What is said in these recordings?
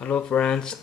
Hello friends,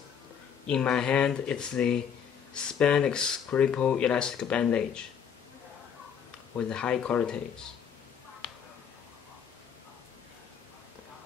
in my hand it's the Spandex Crepe Elastic Bandage with high qualities.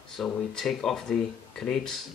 So we take off the clips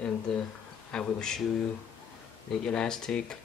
and uh, I will show you the elastic.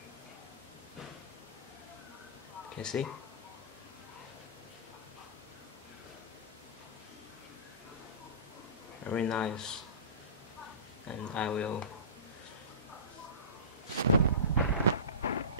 Can see? Very nice. And I will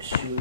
shoot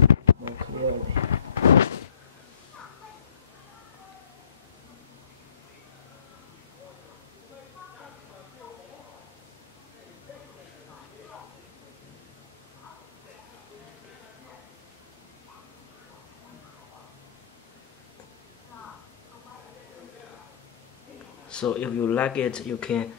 so if you like it you can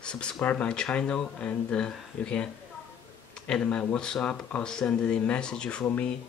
subscribe my channel and uh, you can add my whatsapp or send the message for me.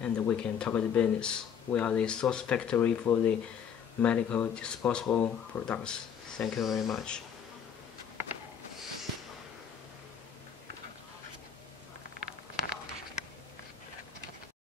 And we can talk about the business. We are the source factory for the medical disposable products. Thank you very much